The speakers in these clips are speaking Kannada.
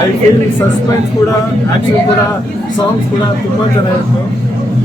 ಐ ಫೀಲ್ ಸಸ್ಪೆನ್ಸ್ ಕೂಡ ಆ್ಯಕ್ಷನ್ ಕೂಡ ಸಾಂಗ್ಸ್ ಕೂಡ ತುಂಬ ಚೆನ್ನಾಗಿತ್ತು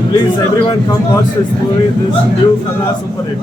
please every one come watch this movie this new Kannada super hit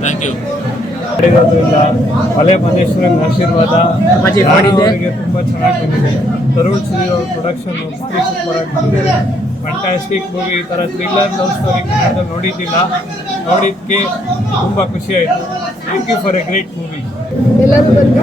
thank you ಮಾಡಿರೋದ್ರಿಂದ ಮಲೆ ಮಹೇಶ್ವರನ ಆಶೀರ್ವಾದ. ಅವರಿಗೆ ತುಂಬ ಚೆನ್ನಾಗಿ ಬಂದಿದೆ. ತರುಣ್ ಶ್ರೀ ಅವ್ರ ಪ್ರೊಡಕ್ಷನ್ ಸೂಪರ್ ಆಗಿ ಬಂದಿದೆ. ಫ್ಯಾಂಟಾಸ್ಟಿಕ್ ಮೂವಿ ಈ ಥರ ಥ್ರಿಲ್ಲರ್ ಲವ್ ಸ್ಟೋರಿ ಕನ್ನಡದಲ್ಲಿ ನೋಡಿದ್ದಿಲ್ಲ. ನೋಡಿದ್ದಕ್ಕೆ ತುಂಬ ಖುಷಿಯಾಯಿತು ಆಯಿತು. Thank you for a great movie ಎಲ್ಲರೂ ಬಂದು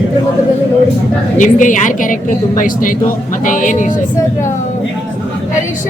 ಚಿತ್ರಮಂದಿರದಲ್ಲಿ ನೋಡಿ. ನಿಮ್ಗೆ ಯಾರ ಕ್ಯಾರೆಕ್ಟರ್ ತುಂಬ ಇಷ್ಟ ಆಯಿತು? ಮತ್ತೆ ಏನು ಇಷ್ಟ? ಸರ್? ಹರೀಶ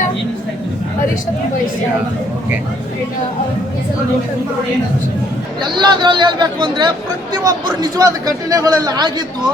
ಹರೀಶ ತುಂಬ ಇಷ್ಟ ಆಯಿತು. ಎಲ್ಲದ್ರಲ್ಲಿ ಹೇಳ್ಬೇಕು ಅಂದ್ರೆ ಪ್ರತಿಯೊಬ್ಬರು ನಿಜವಾದ ಘಟನೆಗಳೆಲ್ಲ ಆಗಿತ್ತು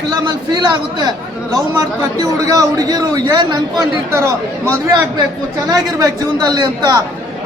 ಫಿಲಮ್ ಅಲ್ಲಿ ಫೀಲ್ ಆಗುತ್ತೆ. ಲವ್ ಮಾಡಿ ಪ್ರತಿ ಹುಡುಗ ಹುಡುಗಿರು ಏನ್ ಅನ್ಕೊಂಡಿರ್ತಾರೋ ಮದ್ವೆ ಆಗ್ಬೇಕು ಚೆನ್ನಾಗಿರ್ಬೇಕು ಜೀವನದಲ್ಲಿ ಅಂತ.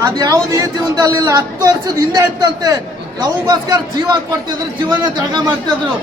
ಅದ್ಯಾವುದು ಈ ಜೀವನದಲ್ಲಿ ಇಲ್ಲ ಹತ್ತು ವರ್ಷದ ಹಿಂದೆ ಇತ್ತಂತೆ ಲವ್ಗೋಸ್ಕರ ಜೀವ ಕೊಡ್ತಿದ್ರು ಜೀವನ ತ್ಯಾಗ ಮಾಡ್ತಿದ್ರು.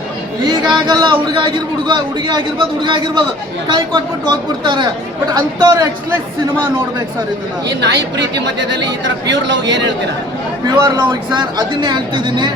ಈಗಾಗಲ್ಲ ಹುಡುಗ ಆಗಿರ್ಬೋದು ಹುಡುಗ ಹುಡುಗಿ ಆಗಿರ್ಬೋದು ಹುಡುಗ ಆಗಿರ್ಬೋದು ಕೈ ಕೊಟ್ಬಿಟ್ಟು ಹೋಗ್ಬಿಡ್ತಾರೆ. ಬಟ್ ಅಂಥವ್ರು ಎಕ್ಸ್ಲೆಸ್ ಸಿನಿಮಾ ನೋಡ್ಬೇಕು ಸರ್ ಇದನ್ನ. ಈ ನಾಯಿ ಪ್ರೀತಿ ಮಧ್ಯದಲ್ಲಿ ಈ ತರ ಪ್ಯೂರ್ ಲವ್ ಏನ್ ಹೇಳ್ತೀರಾ? ಪ್ಯೂರ್ ಲವ್ ಸರ್ ಅದನ್ನೇ ಹೇಳ್ತಿದ್ದೀನಿ.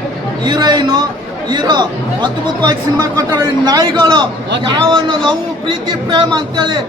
ಹೀರೋಯಿನು ಹೀರೋ ಅದ್ಭುತವಾಗಿ ಸಿನಿಮಾ ಕೊಟ್ಟರು ಈ ನಾಯಿಗಳು ಯಾವನು ಲವ್ ಪ್ರೀತಿ ಪ್ರೇಮ ಅಂತೇಳಿ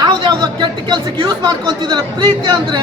ಯಾವ್ದ್ಯಾವ್ದೋ ಕೆಟ್ಟ ಕೆಲ್ಸಕ್ಕೆ ಯೂಸ್ ಮಾಡ್ಕೊಂತಿದ್ದಾರೆ ಪ್ರೀತಿ ಅಂದ್ರೆ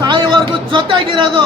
ಸಾಯೋವರೆಗೂ ಜೊತೆಗಿರೋದು.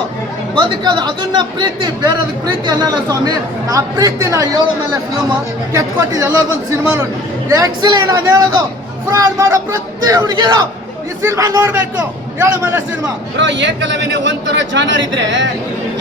ಬದುಕೋದು ಅದನ್ನ ಪ್ರೀತಿ ಬೇರೆದ ಪ್ರೀತಿ ಅನ್ನಲ್ಲ ಸ್ವಾಮಿ. ಆ ಪ್ರೀತಿ ನಾ ಏಳು ಮೇಲೆ ಫಿಲ್ಮ್ ಕೆಟ್ಟ ಕೊಟ್ಟಿದ್ದ ಎಲ್ಲರೂ ಬಂದು ಸಿನಿಮಾ ನೋಡಿ. ಆಕ್ಚುಲಿ ನಾನು ಹೇಳೋದು ಫ್ರಾಡ್ ಮಾಡೋ ಪ್ರತಿ ಹುಡುಗಿರು ಈ ಸಿನಿಮಾ ನೋಡ್ಬೇಕು. ಏಳು ಮೇಲೆ ಸಿನಿಮಾ ಬ್ರೋ ಏಕಲವೇನೆ ಒಂಥರ ಜಾನರ್ ಇದ್ರೆ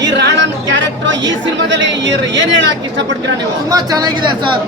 ಈ ರಾಣನ್ ಕ್ಯಾರೆಕ್ಟರ್ ಈ ಸಿನಿಮಾದಲ್ಲಿ ಏನ್ ಹೇಳಕ್ ಇಷ್ಟಪಡ್ತೀರಾ ನೀವು? ತುಂಬಾ ಚೆನ್ನಾಗಿದೆ ಸರ್.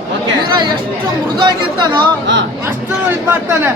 ಎಷ್ಟು ಮೃದುವಾಗಿರ್ತಾನೋ ಆಗಿರ್ತಾನೋ ಅಷ್ಟು ಇದ್ ಮಾಡ್ತಾನೆ.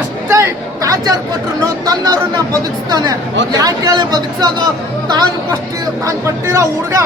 ಎಷ್ಟೇ ಟಾರ್ಚರ್ ಕೊಟ್ರು ತನ್ನವ್ರನ್ನ ಬದುಕಿಸ್ತಾನೆ. ಯಾಕೆ ಬದುಕಿಸೋದು ತಾನು ಪಟ್ಟಿ ತಾನು ಪಟ್ಟಿರೋ ಹುಡುಗ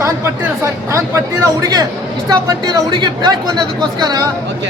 ತಾನು ಪಟ್ಟಿರೋ ಸರ್ ತಾನು ಪಟ್ಟಿರೋ ಹುಡುಗಿ ಇಷ್ಟಪಟ್ಟಿರೋ ಹುಡುಗಿ ಬೇಕು ಅನ್ನೋದಕ್ಕೋಸ್ಕರ.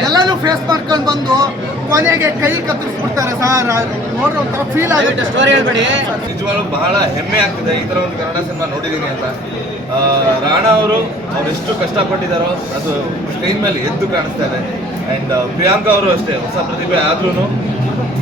ಎಲ್ಲಾನು ಫೇಸ್ ಮಾಡ್ಕೊಂಡು ಬಂದು ಕೊನೆಗೆ ಕೈ ಕತ್ತರಿಸ್ಬಿಡ್ತಾರೆ ಸರ್. ನೋಡ್ರಿ ಒಂಥರ ಫೀಲ್ ಆಗುತ್ತೆ. ಸ್ಟೋರಿ ಹೇಳ್ಬೇಡಿ. ನಿಜವಾಗ್ಲೂ ಬಹಳ ಹೆಮ್ಮೆ ಆಗ್ತಿದೆ ಈ ಥರ ಒಂದು ಕನ್ನಡ ಸಿನಿಮಾ ನೋಡಿದ್ದೀನಿ ಅಂತ. ಆ, ರಾಣಾ ಅವರು ಅವರೆಷ್ಟು ಕಷ್ಟಪಟ್ಟಿದ್ದಾರೋ ಅದು ಸ್ಕ್ರೀನ್ ಮೇಲೆ ಎದ್ದು ಕಾಣಿಸ್ತಾ ಇದೆ. ಆ್ಯಂಡ್ ಪ್ರಿಯಾಂಕಾ ಅವರು ಅಷ್ಟೇ ಹೊಸ ಪ್ರತಿಭೆ ಆದ್ರೂ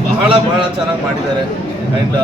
ಬಹಳ ಬಹಳ ಚೆನ್ನಾಗಿ ಮಾಡಿದ್ದಾರೆ. ಆ್ಯಂಡ್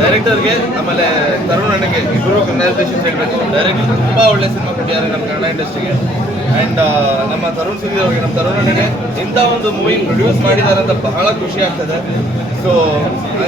ಡೈರೆಕ್ಟರ್ಗೆ ಆಮೇಲೆ ತರುಣ್ ಅಣ್ಣಗೆ ಇಬ್ಬರು ಕಂಗ್ರ್ಯಾಚುಲೇಷನ್ಸ್ ಹೇಳಬೇಕು. ಡೈರೆಕ್ಟರ್ ತುಂಬ ಒಳ್ಳೆ ಸಿನಿಮಾ ಕೊಟ್ಟಿದ್ದಾರೆ ನಮ್ಮ ಕನ್ನಡ ಇಂಡಸ್ಟ್ರಿಗೆ ಆ್ಯಂಡ್ ನಮ್ಮ ತರುಣ್ ಸಿಂಗ್ ಅವ್ರಿಗೆ, ನಮ್ಮ ತರುಣ್ ಅಣ್ಣಗೆ ಇಂಥ ಒಂದು ಮೂವಿ ಪ್ರೊಡ್ಯೂಸ್ ಮಾಡಿದ್ದಾರೆ ಅಂತ ಬಹಳ ಖುಷಿ ಆಗ್ತದೆ. ಸೊ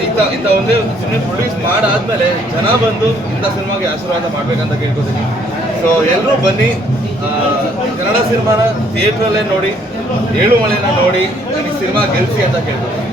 ಇಂಥ ಇಂಥ ಒಂದೇ ಸಿನಿಮಾ ಪ್ರೊಡ್ಯೂಸ್ ಮಾಡಾದ್ಮೇಲೆ ಜನ ಬಂದು ಇಂಥ ಸಿನಿಮಾಗೆ ಆಶೀರ್ವಾದ ಮಾಡಬೇಕಂತ ಕೇಳ್ಕೊತೀನಿ. ಸೊ ಎಲ್ಲರೂ ಬನ್ನಿ. ಕನ್ನಡ ಸಿನಿಮಾನ ಥಿಯೇಟ್ರಲ್ಲೇ ನೋಡಿ. ಏಳು ಮಳೆನ ನೋಡಿ ನನಗೆ ಸಿನಿಮಾ ಗೆಲ್ಸಿ ಅಂತ ಕೇಳ್ತೀನಿ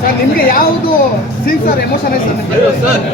ಸರ್ ನಿಮಗೆ ಯಾವುದು scene sir emotion sir sir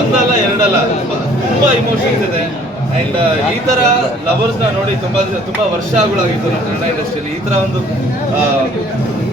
ಒಂದಲ್ಲ ಎರಡಲ್ಲ ತುಂಬ- ಇಮೋಷನ್ಸ್ ಇದೆ. ಆ್ಯಂಡ್ ಈ ಥರ ಲವರ್ಸ್ನ ನೋಡಿ ತುಂಬ ತುಂಬ ತುಂಬಾ ವರ್ಷಗಳಾಗಿತ್ತು ನಮ್ಮ ಕನ್ನಡ ಇಂಡಸ್ಟ್ರಿಯಲ್ಲಿ. ಈ ಥರ ಒಂದು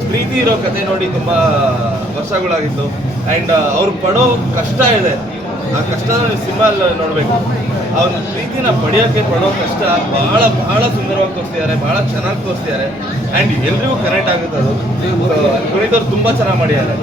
ಪ್ರೀತಿ ಇರೋ ಕತೆ ನೋಡಿ ತುಂಬ ವರ್ಷಗಳಾಗಿತ್ತು ಆ್ಯಂಡ್ ಅವ್ರು ಪಡೋ ಕಷ್ಟ ಇದೆ. ಆ ಕಷ್ಟ ನೀವು ಸಿನಿಮಾ ನೋಡಬೇಕು. ಅವ್ರ ಪ್ರೀತಿನ ಪಡೆಯೋಕ್ಕೆ ಪಡೋ ಕಷ್ಟ ಬಹಳ ಬಹಳ ಸುಂದರವಾಗಿ ತೋರಿಸ್ತಿದ್ದಾರೆ ಬಹಳ ಚೆನ್ನಾಗಿ ತೋರಿಸ್ತಿದ್ದಾರೆ ಆ್ಯಂಡ್ ಎಲ್ರಿಗೂ ಕನೆಕ್ಟ್ ಆಗುತ್ತೆ ಅದು. ಪುನೀತ್ ಅವ್ರು ತುಂಬ ಚೆನ್ನಾಗಿ ಮಾಡಿದ್ದಾರೆ.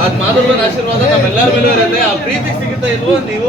ಆ ಮಾಧವನ ಆಶೀರ್ವಾದ ನಮ್ಮೆಲ್ಲರ ಮೇಲೂ ಇರುತ್ತೆ. ಆ ಪ್ರೀತಿ ಸಿಗುತ್ತಾ ಇಲ್ವೋ ನೀವು